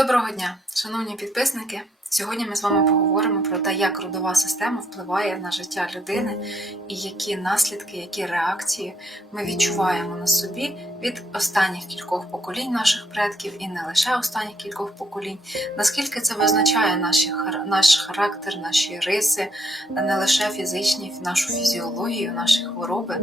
Доброго дня, шановні підписники. Сьогодні ми з вами поговоримо про те, як родова система впливає на життя людини і які наслідки, які реакції ми відчуваємо на собі від останніх кількох поколінь наших предків і не лише останніх кількох поколінь. Наскільки це визначає наші, наш характер, наші риси, не лише фізичні, нашу фізіологію, наші хвороби,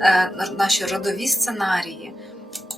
е, наші родові сценарії,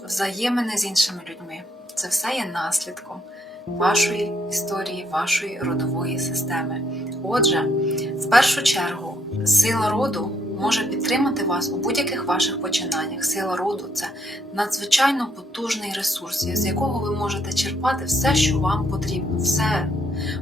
взаємини з іншими людьми. Це все є наслідком вашої історії, вашої родової системи. Отже, в першу чергу, сила роду може підтримати вас у будь-яких ваших починаннях. Сила роду це надзвичайно потужний ресурс, з якого ви можете черпати все, що вам потрібно, все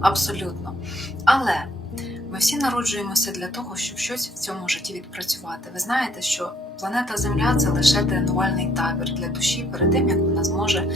абсолютно. Але ми всі народжуємося для того, щоб щось в цьому житті відпрацювати. Ви знаєте, що планета Земля це лише тренувальний табір для душі перед тим, як вона зможе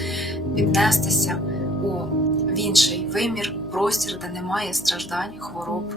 віднестися у в інший вимір, простір, де немає страждань, хвороб,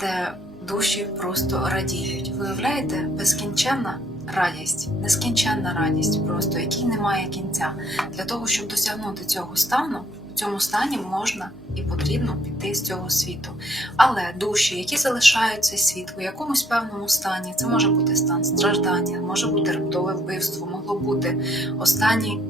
де душі просто радіють. Виявляєте, безкінченна радість, нескінченна радість, просто якій немає кінця. Для того, щоб досягнути цього стану, в цьому стані можна і потрібно піти з цього світу. Але душі, які залишають цей світ у якомусь певному стані, це може бути стан страждання, може бути раптове вбивство, могло бути останні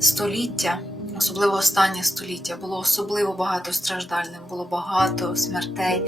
століття. Особливо останнє століття було особливо багато страждальним, було багато смертей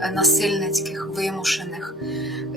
е, насильницьких, вимушених.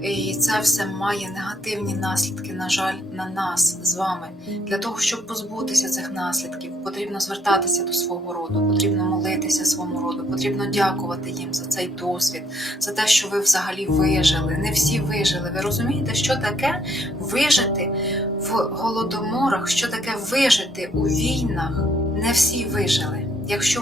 І це все має негативні наслідки, на жаль, на нас з вами. Для того, щоб позбутися цих наслідків, потрібно звертатися до свого роду, потрібно молитися своєму роду, потрібно дякувати їм за цей досвід, за те, що ви взагалі вижили. Не всі вижили. Ви розумієте, що таке вижити в голодоморах, що таке вижити у війнах? Не всі вижили. Якщо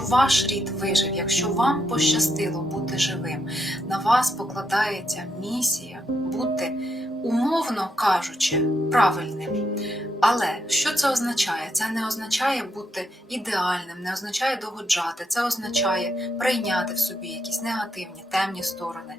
ваш рід вижив, якщо вам пощастило бути живим, на вас покладається місія бути, умовно кажучи, правильним. Але що це означає? Це не означає бути ідеальним, не означає догоджати, це означає прийняти в собі якісь негативні, темні сторони.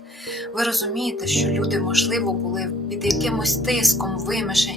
Ви розумієте, що люди, можливо, були під якимось тиском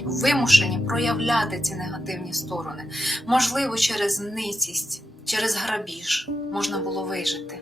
вимушені, проявляти ці негативні сторони. Можливо, через ницість, через грабіж можна було вижити.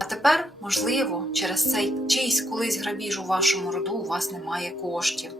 А тепер, можливо, через цей чийсь колись грабіж у вашому роду у вас немає коштів.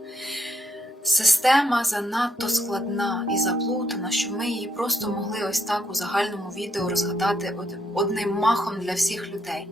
Система занадто складна і заплутана, щоб ми її просто могли ось так у загальному відео розгадати одним махом для всіх людей.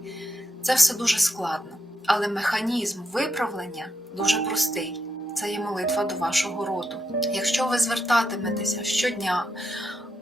Це все дуже складно, але механізм виправлення дуже простий. Це є молитва до вашого роду. Якщо ви звертатиметеся щодня,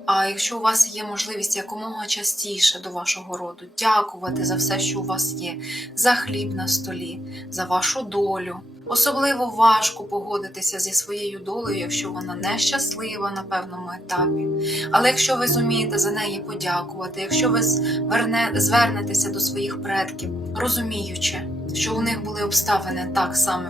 а якщо у вас є можливість якомога частіше до вашого роду дякувати за все, що у вас є, за хліб на столі, за вашу долю. Особливо важко погодитися зі своєю долею, якщо вона нещаслива на певному етапі. Але якщо ви зумієте за неї подякувати, якщо ви зверне, звернетеся до своїх предків, розуміючи, що у них були обставини так саме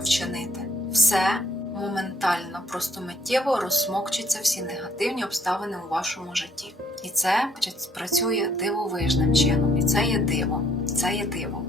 вчинити, все моментально, просто миттєво розсмокчуться всі негативні обставини у вашому житті. І це працює дивовижним чином. І це є диво. Це є диво.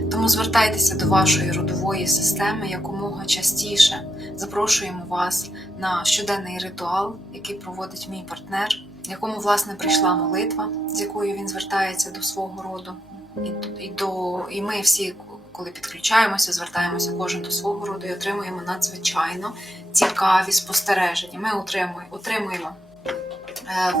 Тому звертайтеся до вашої родової системи якомога частіше. Запрошуємо вас на щоденний ритуал, який проводить мій партнер, якому власне прийшла молитва, з якою він звертається до свого роду. І, і, до, і ми всі, коли підключаємося, звертаємося кожен до свого роду і отримуємо надзвичайно цікаві спостереження. Ми отримуємо, отримуємо е, в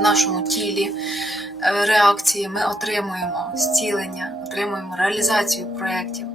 нашому тілі е, реакції, ми отримуємо зцілення, отримуємо реалізацію проєктів,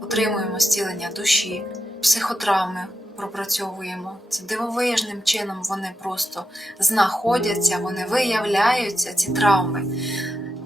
отримуємо зцілення душі, психотравми пропрацьовуємо. Це дивовижним чином вони просто знаходяться, вони виявляються, ці травми.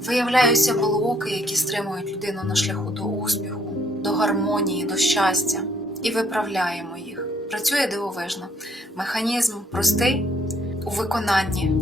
Виявляються блоки, які стримують людину на шляху до успіху, гармонії, до щастя, і виправляємо їх. Працює дивовижно. Механізм простий у виконанні,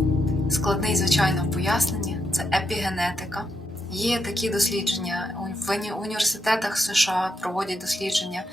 складний, звичайно, в поясненні це епігенетика. Є такі дослідження в університетах США проводять дослідження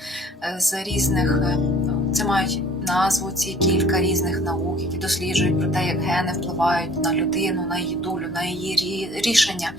е, з різних, е, це мають назву ці кілька різних наук, які досліджують про те, як гени впливають на людину, на її долю, на її рішення,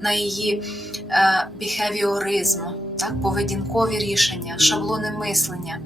на її е, біхевіоризм, так, поведінкові рішення, шаблони мислення.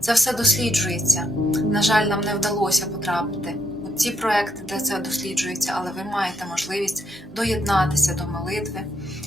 Це все досліджується. На жаль, нам не вдалося потрапити у ці проекти, де це досліджується, але ви маєте можливість доєднатися до молитви,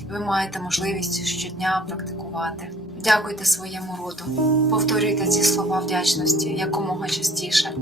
ви маєте можливість щодня практикувати. Дякуйте своєму роду, повторюйте ці слова вдячності якомога частіше.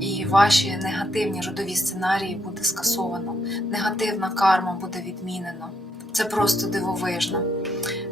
І ваші негативні родові сценарії буде скасовано, негативна карма буде відмінено. Це просто дивовижно.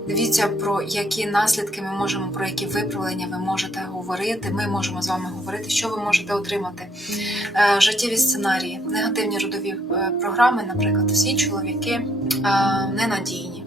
Дивіться, про які наслідки ми можемо, про які виправлення ви можете говорити. Ми можемо з вами говорити, що ви можете отримати. Е, життєві сценарії, негативні родові е, програми, наприклад, всі чоловіки е, ненадійні,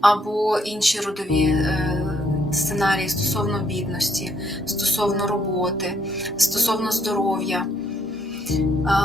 або інші родові сценарії стосовно бідності, стосовно роботи, стосовно здоров'я.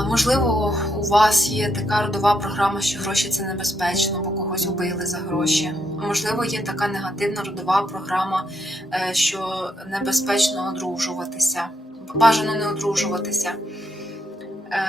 Можливо, у вас є така родова програма, що гроші це небезпечно, бо когось убили за гроші. Можливо, є така негативна родова програма, е, що небезпечно одружуватися, бажано не одружуватися. Е,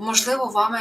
Можливо, вами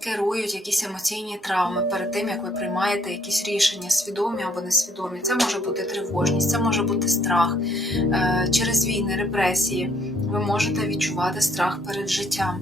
керують якісь емоційні травми перед тим, як ви приймаєте якісь рішення, свідомі або несвідомі. Це може бути тривожність, це може бути страх. Е, Через війни, репресії ви можете відчувати страх перед життям.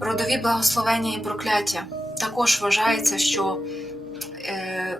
Родові благословення і прокляття також вважається, що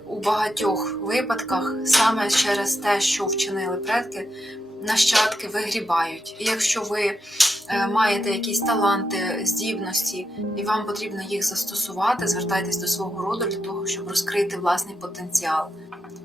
у багатьох випадках саме через те, що вчинили предки, нащадки вигрібають. І якщо ви е, маєте якісь таланти, здібності, і вам потрібно їх застосувати, звертайтесь до свого роду для того, щоб розкрити власний потенціал.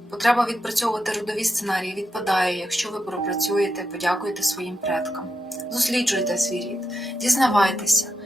Потреба відпрацьовувати родові сценарії відпадає, якщо ви пропрацюєте, подякуєте своїм предкам. Досліджуйте свій рід, дізнавайтеся, е,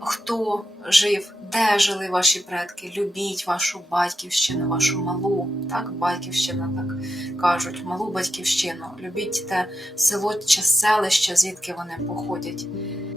хто жив, де жили ваші предки, любіть вашу батьківщину, вашу малу, так, батьківщина, так кажуть, малу батьківщину. Любіть те село чи селище, звідки вони походять.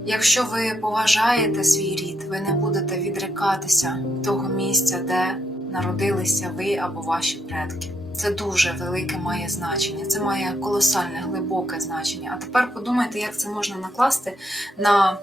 Якщо ви поважаєте свій рід, ви не будете відрикатися того місця, де народилися ви або ваші предки. Це дуже велике має значення, це має колосальне, глибоке значення. А тепер подумайте, як це можна накласти на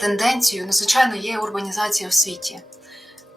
тенденцію. Ну, звичайно, є урбанізація в світі.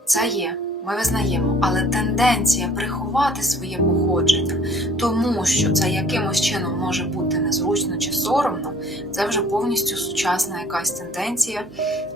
Це є, ми визнаємо, але тенденція приховати своє походження, тому що це якимось чином може бути незручно чи соромно, це вже повністю сучасна якась тенденція.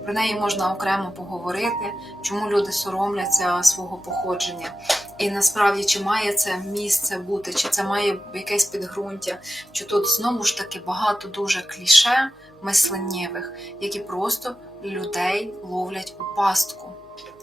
Про неї можна окремо поговорити, чому люди соромляться свого походження. І насправді, чи має це місце бути, чи це має якесь підґрунтя, чи тут знову ж таки багато дуже кліше мисленнєвих, які просто людей ловлять у пастку.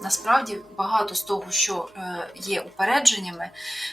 Насправді багато з того, що е, є упередженнями,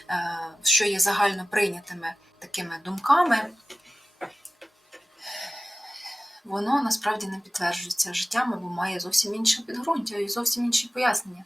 е, що є загально прийнятими такими думками, воно насправді не підтверджується життям або має зовсім інше підґрунтя і зовсім інші пояснення.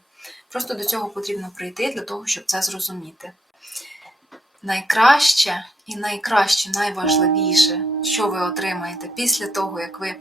Просто до цього потрібно прийти для того, щоб це зрозуміти. Найкраще і найкраще, найважливіше, що ви отримаєте після того, як ви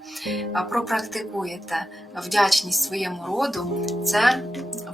пропрактикуєте вдячність своєму роду, це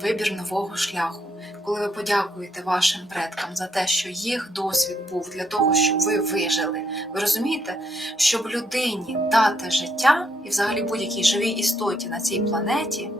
вибір нового шляху. Коли ви подякуєте вашим предкам за те, що їх досвід був для того, щоб ви вижили. Ви розумієте, щоб людині дати життя і взагалі будь-якій живій істоті на цій планеті,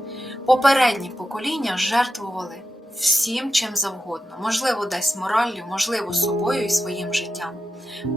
попередні покоління жертвували всім чим завгодно, можливо, десь мораллю, можливо, собою і своїм життям.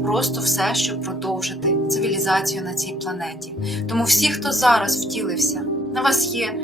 Просто все, щоб продовжити цивілізацію на цій планеті. Тому всі, хто зараз втілився, на вас є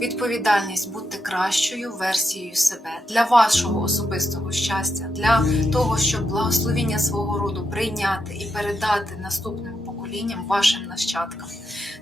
відповідальність бути кращою версією себе для вашого особистого щастя, для того, щоб благословіння свого роду прийняти і передати наступним поколінням, вашим нащадкам.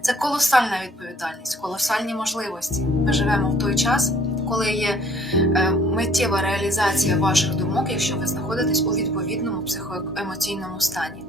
Це колосальна відповідальність, колосальні можливості. Ми живемо в той час, коли є е, миттєва реалізація ваших думок, якщо ви знаходитесь у відповідному психоемоційному стані.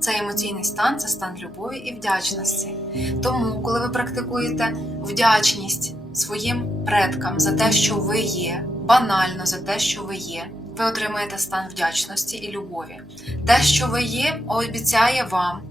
Цей емоційний стан це стан любові і вдячності. Тому, коли ви практикуєте вдячність своїм предкам за те, що ви є, банально за те, що ви є, ви отримаєте стан вдячності і любові. Те, що ви є, обіцяє вам,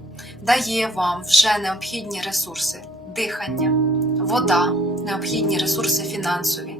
дає вам вже необхідні ресурси, дихання, вода, необхідні ресурси фінансові.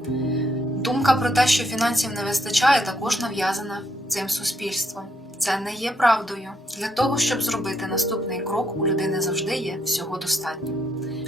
Думка про те, що фінансів не вистачає, також нав'язана цим суспільством. Це не є правдою. Для того, щоб зробити наступний крок, у людини завжди є всього достатньо.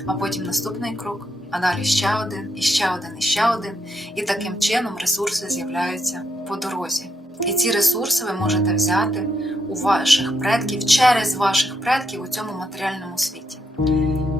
А потім наступний крок, а далі ще один, і ще один, і ще один. І таким чином ресурси з'являються по дорозі. І ці ресурси ви можете взяти у ваших предків через ваших предків у цьому матеріальному світі.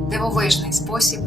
Дивовижний спосіб.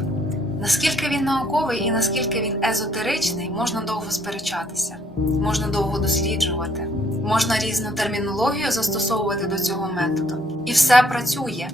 Наскільки він науковий і наскільки він езотеричний, можна довго сперечатися, можна довго досліджувати, можна різну термінологію застосовувати до цього методу. І все працює.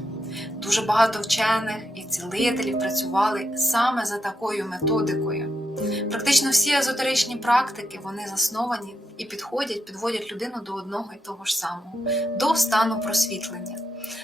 Дуже багато вчених і цілителів працювали саме за такою методикою. Практично всі езотеричні практики вони засновані і підходять, підводять людину до одного і того ж самого, до стану просвітлення.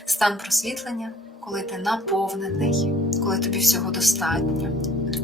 Стан просвітлення, коли ти наповнений, коли тобі всього достатньо,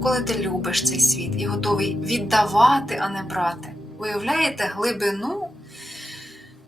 коли ти любиш цей світ і готовий віддавати, а не брати. Виявляєте глибину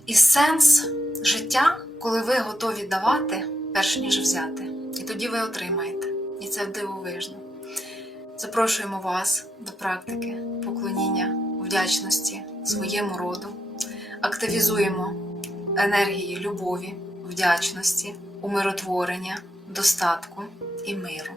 і сенс життя, коли ви готові давати, перш ніж взяти. І тоді ви отримаєте. І це дивовижно. Запрошуємо вас до практики поклоніння вдячності своєму роду, активізуємо енергії любові, вдячності, умиротворення, достатку і миру.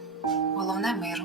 Головне миру.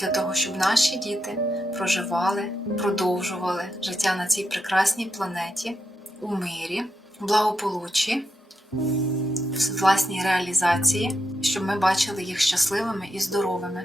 Для того, щоб наші діти проживали, продовжували життя на цій прекрасній планеті у мирі, благополуччі, в власній реалізації, щоб ми бачили їх щасливими і здоровими.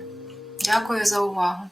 Дякую за увагу!